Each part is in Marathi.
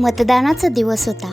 मतदानाचा दिवस होता.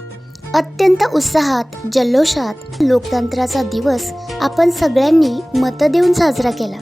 अत्यंत उत्साहात जल्लोषात लोकतंत्राचा दिवस आपण सगळ्यांनी मत देऊन साजरा केला.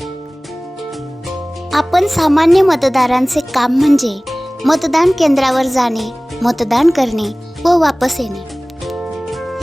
आपण सामान्य मतदारांचे काम म्हणजे मतदान केंद्रावर जाणे मतदान करणे व वापस येणे.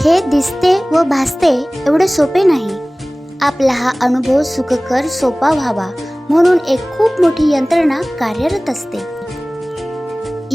हे दिसते व भासते एवढे सोपे नाही. आपला हा अनुभव सुखकर सोपा व्हावा म्हणून एक खूप मोठी यंत्रणा कार्यरत असते.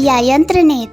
या यंत्रणेत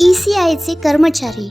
ई सी आयचे कर्मचारी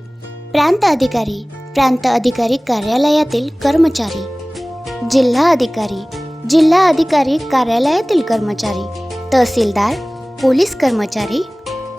प्रांत अधिकारी प्रांत अधिकारी कार्यालयातील कर्मचारी जिल्हा अधिकारी जिल्हा अधिकारी कार्यालयातील कर्मचारी तहसीलदार पोलीस कर्मचारी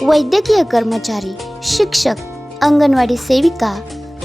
वैद्यकीय कर्मचारी शिक्षक अंगणवाडी सेविका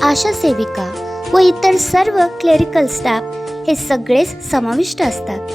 आशा सेविका व इतर सर्व क्लेरिकल स्टाफ हे सगळेच समाविष्ट असतात.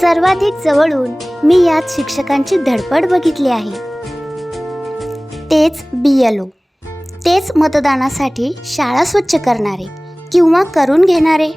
सर्वाधिक जवळून मी यात शिक्षकांची धडपड बघितली आहे. तेच बी एल ओ तेच मतदानासाठी शाळा स्वच्छ करणारे किंवा करून घेणारे.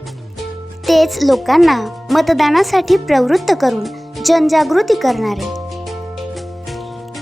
तेच लोकांना मतदानासाठी प्रवृत्त करून जनजागृती करणारे.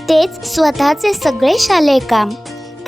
तेच स्वतःचे सगळे शालेय काम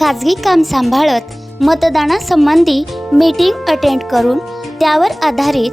खाजगी काम सांभाळत मतदानासंबंधी मीटिंग अटेंड करून त्यावर आधारित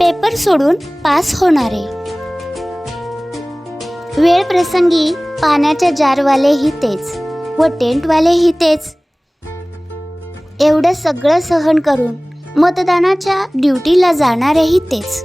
पेपर सोडून पास होणारे. वेळ प्रसंगी पाण्याच्या जारवालेही तेच. व टेंटवालेही तेच. एवढं सगळं सहन करून मतदानाच्या ड्युटीला जाणारेही तेच.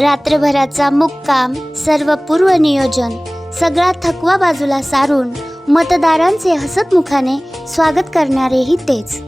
रात्रभराचा मुक्काम सर्व पूर्व नियोजन सगळा थकवा बाजूला सारून मतदारांचे हसतमुखाने स्वागत करणारेही तेच.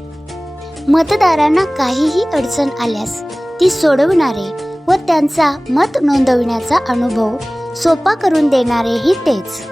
मतदारांना काहीही अडचण आल्यास ती सोडवणारे व त्यांचा मत नोंदविण्याचा अनुभव सोपा करून देणारेही तेच.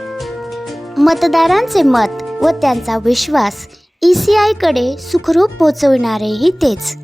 मतदारांचे मत व त्यांचा विश्वास ई सी आयकडे सुखरूप पोचविणारेही तेच.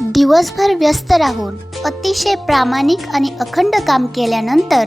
दिवसभर व्यस्त राहून अतिशय प्रामाणिक आणि अखंड काम केल्यानंतर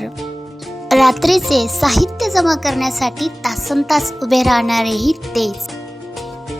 रात्रीचे साहित्य जमा करण्यासाठी तासनतास उभे राहणारेही तेच.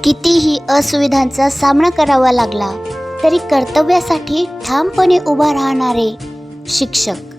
कितीही असुविधांचा सामना करावा लागला तरी कर्तव्यासाठी ठामपणे उभा राहणारे शिक्षक.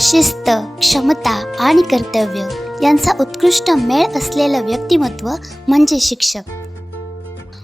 शिस्त क्षमता आणि कर्तव्य यांचा उत्कृष्ट मेळ असलेलं व्यक्तिमत्व म्हणजे शिक्षक.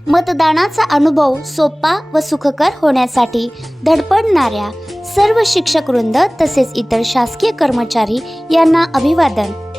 मतदानाचा अनुभव सोपा व सुखकर होण्यासाठी धडपडणाऱ्या सर्व शिक्षक वृंद तसेच इतर शासकीय कर्मचारी यांना अभिवादन.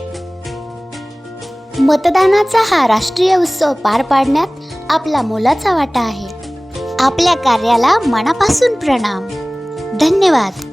मतदानाचा हा राष्ट्रीय उत्सव पार पाडण्यात आपला मोलाचा वाटा आहे. आपल्या कार्याला मनापासून प्रणाम. धन्यवाद.